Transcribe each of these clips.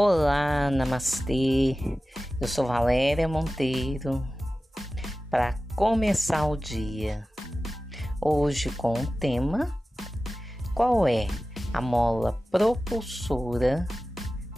Olá, namastê. Eu sou Valéria Monteiro. Para começar o dia, hoje com o tema: qual é a mola propulsora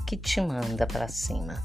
que te manda para cima?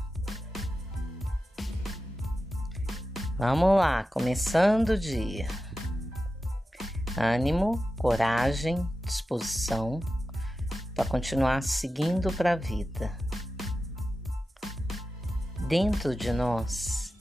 Vamos lá, começando o dia. Ânimo, coragem, disposição para continuar seguindo para a vida Dentro de nós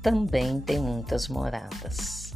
também tem muitas moradas.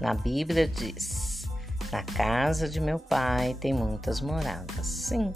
Na Bíblia diz: Na casa de meu pai tem muitas moradas. Sim,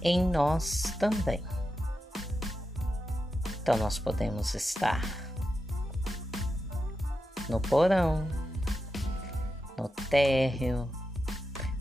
em nós também. Então nós podemos estar no porão, no térreo,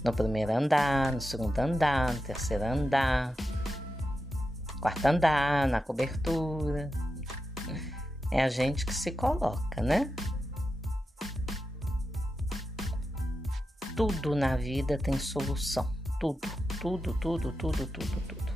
no primeiro andar, no segundo andar, no terceiro andar, quarto andar, na cobertura. É a gente que se coloca, né? Tudo na vida tem solução. Tudo, tudo, tudo, tudo, tudo, tudo.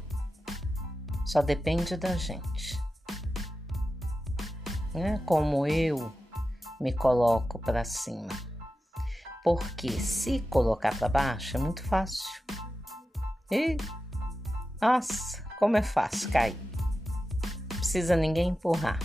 Só depende da gente. Né? Como eu me coloco para cima. Porque se colocar para baixo é muito fácil. E, nossa, como é fácil cair. Precisa ninguém empurrar.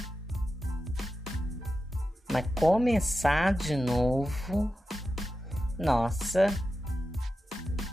Mas começar de novo, nossa,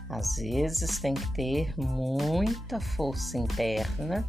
às vezes tem que ter muita força interna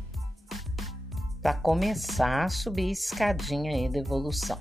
para começar a subir a escadinha aí da evolução.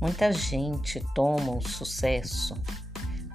Muita gente toma o sucesso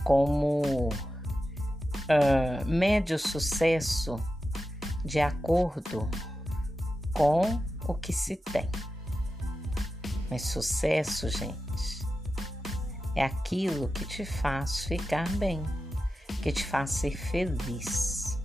como uh, médio sucesso de acordo com o que se tem. Mas sucesso, gente, é aquilo que te faz ficar bem, que te faz ser feliz,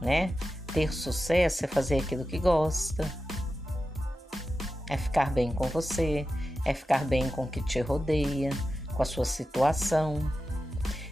né? Ter sucesso é fazer aquilo que gosta, é ficar bem com você, é ficar bem com o que te rodeia, com a sua situação.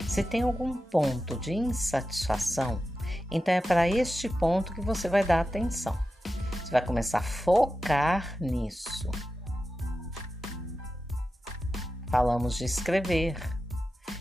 Se tem algum ponto de insatisfação, então é para este ponto que você vai dar atenção. Você vai começar a focar nisso. Falamos de escrever,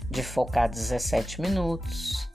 de focar 17 minutos,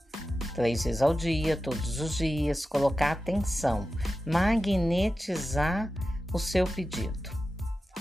três vezes ao dia, todos os dias, colocar atenção, magnetizar o seu pedido.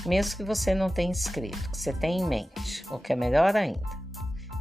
Mesmo que você não tenha escrito, que você tenha em mente, o que é melhor ainda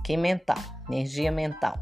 que mental, energia mental.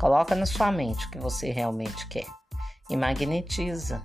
Coloca na sua mente o que você realmente quer e magnetiza.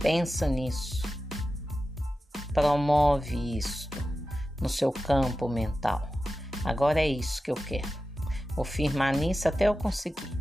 Pensa nisso. Promove isso no seu campo mental. Agora é isso que eu quero. Vou firmar nisso até eu conseguir.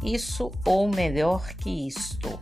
Isso ou melhor que isto.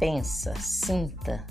Pensa, sinta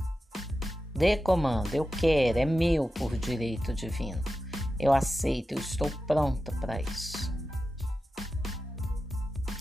Dê comando, eu quero, é meu por direito divino. Eu aceito, eu estou pronta para isso.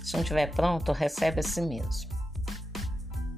Se não estiver pronto, recebe a si mesmo.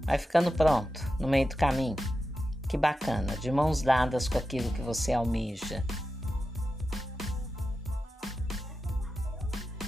Vai ficando pronto no meio do caminho. Que bacana, de mãos dadas com aquilo que você almeja.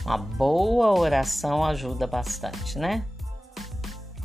Uma boa oração ajuda bastante, né?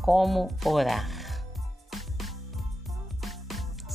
Como orar?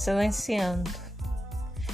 Silenciando,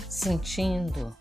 sentindo,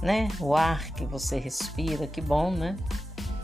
né? O ar que você respira, que bom, né?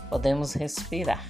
Podemos respirar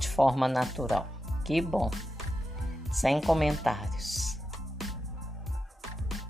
de forma natural, que bom, sem comentários.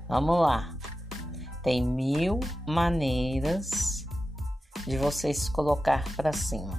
Vamos lá, tem mil maneiras de você se colocar para cima.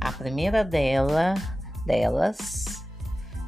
A primeira dela, delas,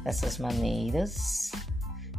essas maneiras,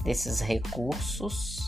desses recursos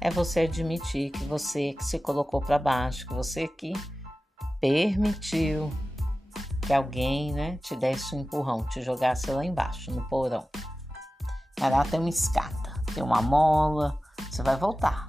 é você admitir que você que se colocou para baixo, que você que permitiu que alguém, né, te desse um empurrão, te jogasse lá embaixo no porão. Mas lá tem uma escada, tem uma mola, você vai voltar.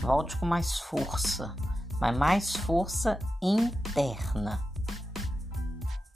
Volte com mais força, mas mais força interna.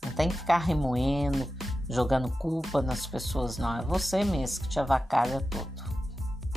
Não tem que ficar remoendo, jogando culpa nas pessoas, não. É você mesmo que te avacalha todo.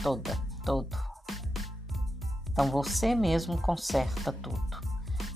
Toda, todo. Então você mesmo conserta tudo.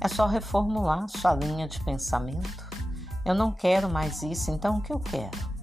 É só reformular sua linha de pensamento. Eu não quero mais isso, então o que eu quero?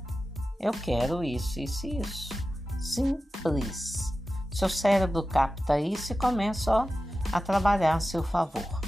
Eu quero isso, isso e isso. Simples. Seu cérebro capta isso e começa ó, a trabalhar a seu favor,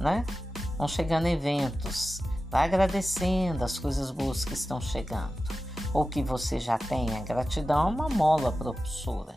né? Vão chegando eventos, vai agradecendo as coisas boas que estão chegando. Ou que você já tem, a gratidão é uma mola propulsora.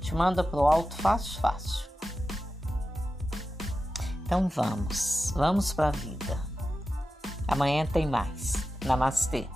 Te manda para o alto fácil, fácil. Então vamos, vamos para a vida. Amanhã tem mais. Namastê.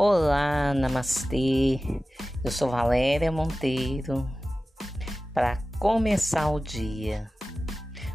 Olá, namastê. Eu sou Valéria Monteiro. Para começar o dia,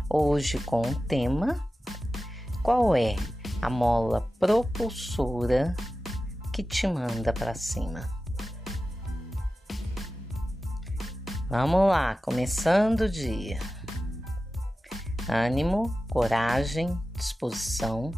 hoje com o tema: qual é a mola propulsora que te manda para cima? Vamos lá, começando o dia. Ânimo, coragem, disposição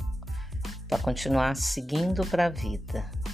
para continuar seguindo para a vida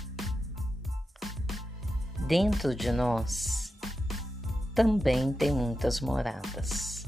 dentro de nós também tem muitas moradas.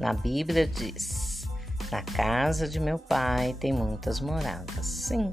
Na Bíblia diz: Na casa de meu pai tem muitas moradas. Sim,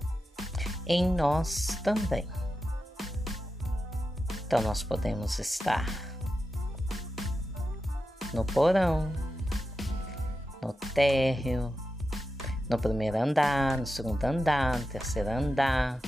em nós também. Então nós podemos estar no porão, no térreo, no primeiro andar, no segundo andar, no terceiro andar,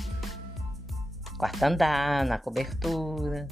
quarto andar, na cobertura.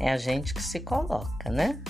É a gente que se coloca, né?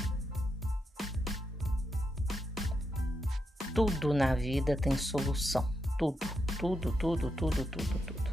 Tudo na vida tem solução. Tudo, tudo, tudo, tudo, tudo, tudo.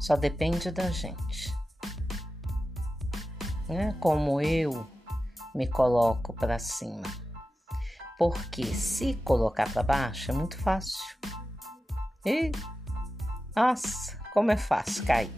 Só depende da gente. Né? Como eu me coloco para cima. Porque se colocar para baixo é muito fácil. E, nossa, como é fácil cair.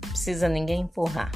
Precisa ninguém empurrar.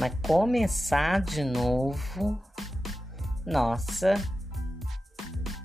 Mas começar de novo, nossa,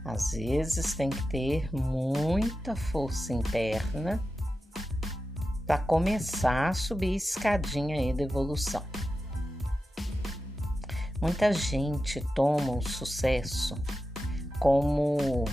às vezes tem que ter muita força interna para começar a subir a escadinha aí da evolução. Muita gente toma o sucesso como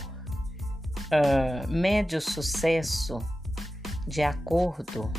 uh, mede o sucesso de acordo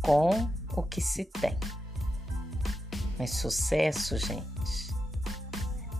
com o que se tem. Mas sucesso, gente,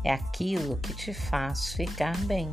é aquilo que te faz ficar bem,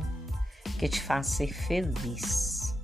que te faz ser feliz,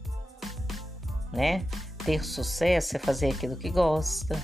né? Ter sucesso é fazer aquilo que gosta,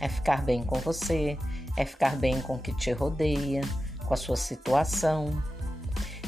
é ficar bem com você, é ficar bem com o que te rodeia, com a sua situação.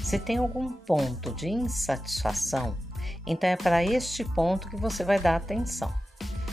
Se tem algum ponto de insatisfação, então é para este ponto que você vai dar atenção.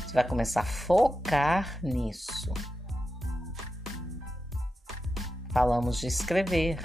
Você vai começar a focar nisso. Falamos de escrever,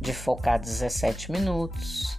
de focar 17 minutos,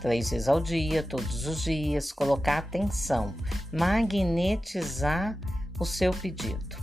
três vezes ao dia, todos os dias, colocar atenção, magnetizar o seu pedido.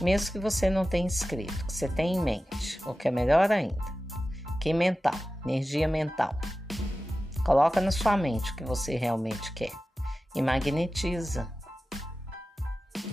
Mesmo que você não tenha escrito, que você tenha em mente, o que é melhor ainda que mental, energia mental. Coloca na sua mente o que você realmente quer e magnetiza.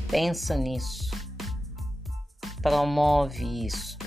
Pensa nisso. Promove isso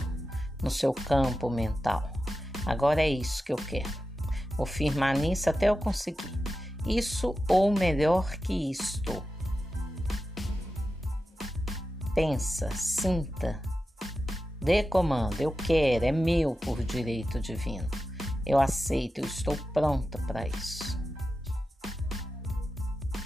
no seu campo mental. Agora é isso que eu quero. Vou firmar nisso até eu conseguir. Isso ou melhor que isto. Pensa, sinta Dê comando, eu quero, é meu por direito divino. Eu aceito, eu estou pronta para isso.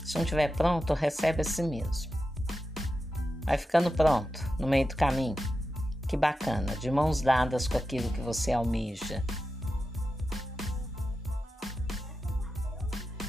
Se não estiver pronto, recebe a si mesmo. Vai ficando pronto no meio do caminho. Que bacana, de mãos dadas com aquilo que você almeja.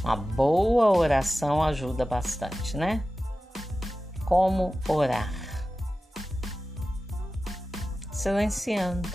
Uma boa oração ajuda bastante, né? Como orar? Silenciando,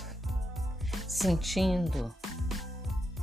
sentindo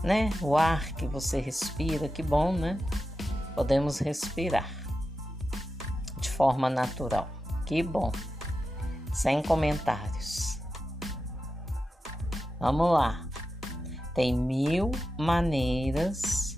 né? O ar que você respira, que bom, né? Podemos respirar de forma natural. Que bom. Sem comentários. Vamos lá. Tem mil maneiras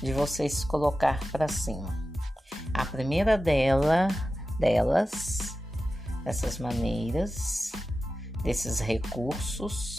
de você se colocar para cima. A primeira dela, delas, dessas maneiras, desses recursos,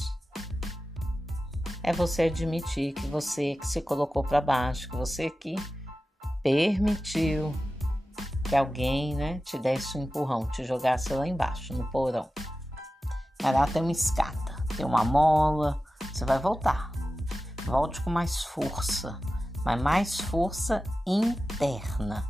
é você admitir que você que se colocou para baixo, que você que permitiu que alguém, né, te desse um empurrão, te jogasse lá embaixo no porão. Mas lá tem uma escada, tem uma mola, você vai voltar. Volte com mais força, mas mais força interna.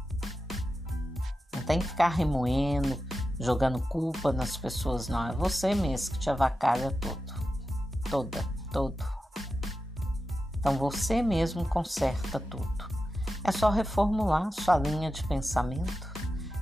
Não tem que ficar remoendo, jogando culpa nas pessoas, não. É você mesmo que te avacalha todo. Toda, todo. Então você mesmo conserta tudo. É só reformular sua linha de pensamento.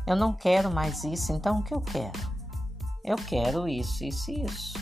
Eu não quero mais isso, então o que eu quero? Eu quero isso, isso e isso.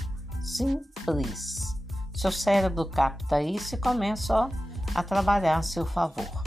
Simples. Seu cérebro capta isso e começa ó, a trabalhar a seu favor,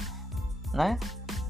né?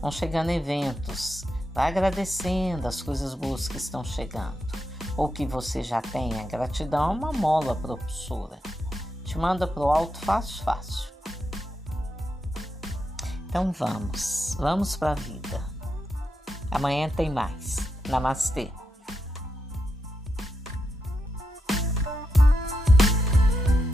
Vão chegando eventos, vai agradecendo as coisas boas que estão chegando, ou que você já tem. A gratidão é uma mola propulsora, te manda para o alto fácil, fácil. Então vamos, vamos para a vida. Amanhã tem mais. Namastê.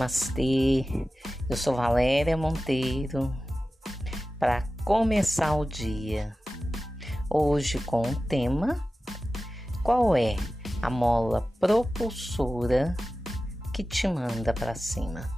Namastê. Eu sou Valéria Monteiro. Para começar o dia, hoje com o tema: qual é a mola propulsora que te manda para cima?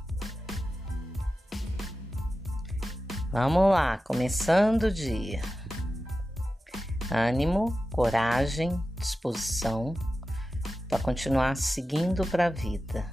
Vamos lá, começando o dia. Ânimo, coragem, disposição para continuar seguindo para a vida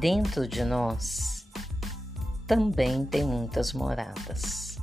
dentro de nós também tem muitas moradas.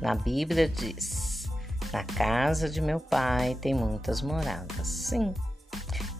Na Bíblia diz: Na casa de meu pai tem muitas moradas. Sim,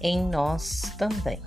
em nós também.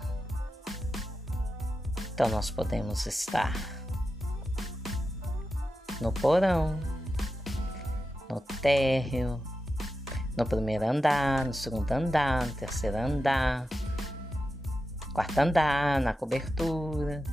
Então nós podemos estar no porão, no térreo, no primeiro andar, no segundo andar, no terceiro andar, quarto andar, na cobertura.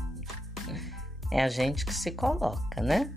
É a gente que se coloca, né?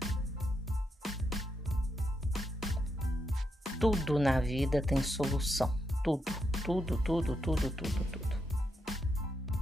Tudo na vida tem solução. Tudo, tudo, tudo, tudo, tudo, tudo.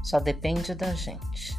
Só depende da gente.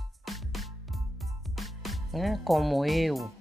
Né? Como eu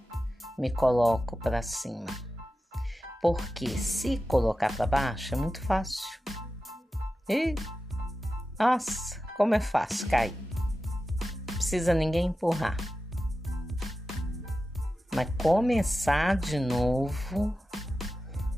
me coloco para cima. Porque se colocar para baixo é muito fácil. E, nossa, como é fácil cair. Precisa ninguém empurrar. Mas começar de novo,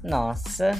nossa,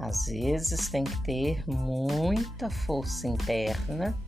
às vezes tem que ter muita força interna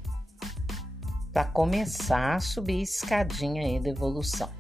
para começar a subir a escadinha aí da evolução.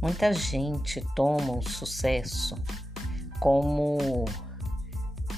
Muita gente toma o sucesso como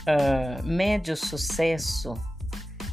uh, mede o sucesso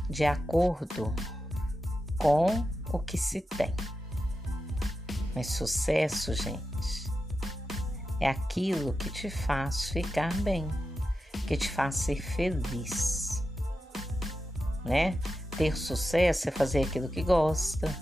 de acordo com o que se tem. Mas sucesso, gente, é aquilo que te faz ficar bem, que te faz ser feliz, né? Ter sucesso é fazer aquilo que gosta,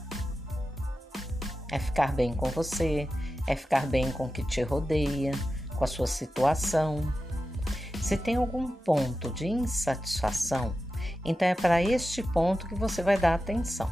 é ficar bem com você, é ficar bem com o que te rodeia, com a sua situação. Se tem algum ponto de insatisfação, então é para este ponto que você vai dar atenção.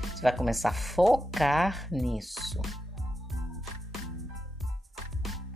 Você vai começar a focar nisso.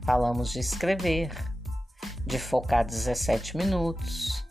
Falamos de escrever, de focar 17 minutos,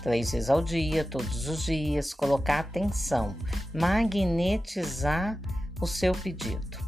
três vezes ao dia, todos os dias, colocar atenção, magnetizar o seu pedido.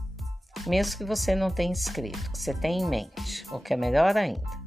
Mesmo que você não tenha escrito, que você tenha em mente, o que é melhor ainda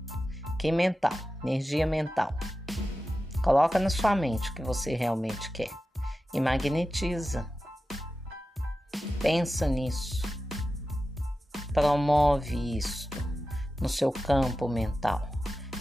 que mental, energia mental. Coloca na sua mente o que você realmente quer e magnetiza. Pensa nisso. Promove isto no seu campo mental.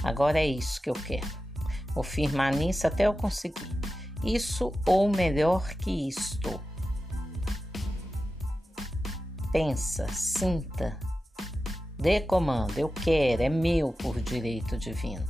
Agora é isso que eu quero. Vou firmar nisso até eu conseguir. Isso ou melhor que isto. Pensa, sinta, dê comando. Eu quero, é meu por direito divino.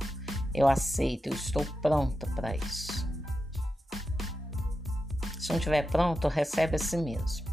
Eu aceito, eu estou pronta para isso. Se não estiver pronto, recebe a si mesmo.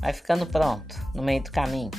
Vai ficando pronto no meio do caminho.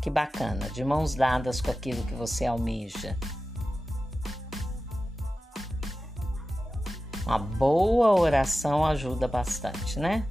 Que bacana, de mãos dadas com aquilo que você almeja. Uma boa oração ajuda bastante, né?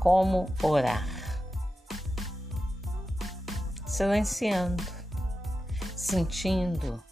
Como orar? Silenciando, sentindo,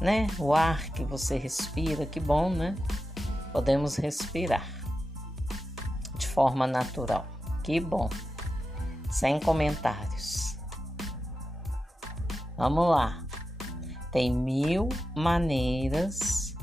né? O ar que você respira, que bom, né? Podemos respirar de forma natural. Que bom. Sem comentários. Vamos lá. Tem mil maneiras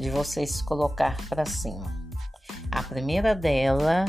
de você se colocar para cima. A primeira dela,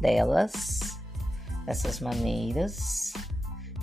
delas, dessas maneiras,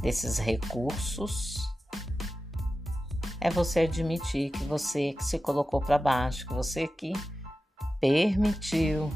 desses recursos, é você admitir que você que se colocou para baixo, que você que permitiu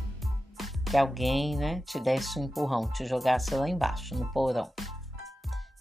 que alguém né, te desse um empurrão, te jogasse lá embaixo, no porão.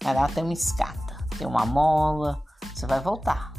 Mas lá tem uma escada, tem uma mola, você vai voltar.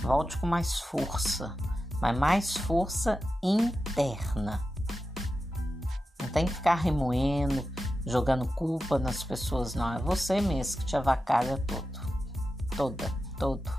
Volte com mais força, mas mais força interna. Não tem que ficar remoendo, jogando culpa nas pessoas, não. É você mesmo que te avacalha todo. Toda, todo.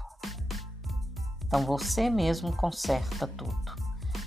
Então você mesmo conserta tudo.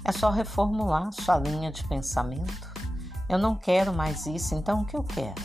É só reformular sua linha de pensamento eu não quero mais isso, então o que eu quero?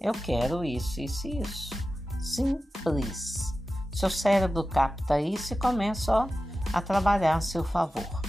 Eu quero isso, isso e isso. Simples. Seu cérebro capta isso e começa ó, a trabalhar a seu favor,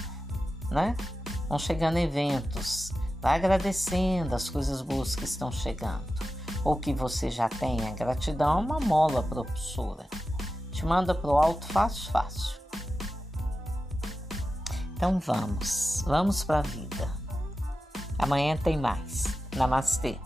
né? Vão chegando eventos, vai agradecendo as coisas boas que estão chegando. Ou que você já tem, a gratidão é uma mola propulsora. Te manda para o alto fácil, fácil. Então vamos, vamos para a vida. Amanhã tem mais. Namastê.